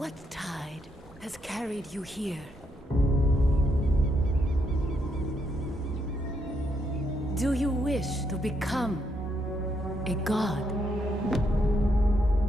What tide has carried you here? Do you wish to become a god?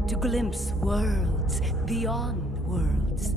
To glimpse worlds beyond worlds?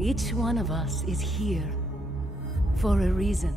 Each one of us is here for a reason.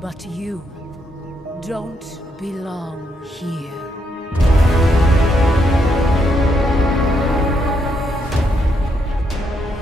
But you don't belong here.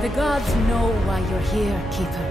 The gods know why you're here, Keeper.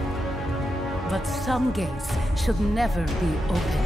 But some gates should never be open.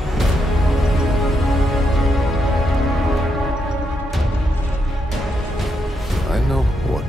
I know what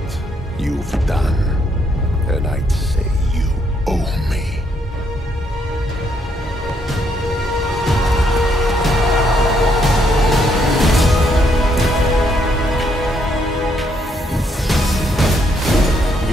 you've done, and I'd say you owe me.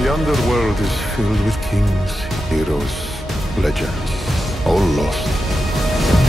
The underworld is filled with kings, heroes, legends, all lost.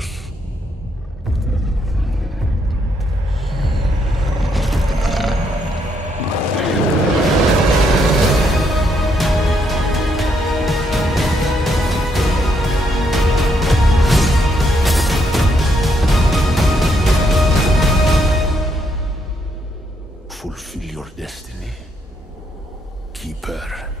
Keeper.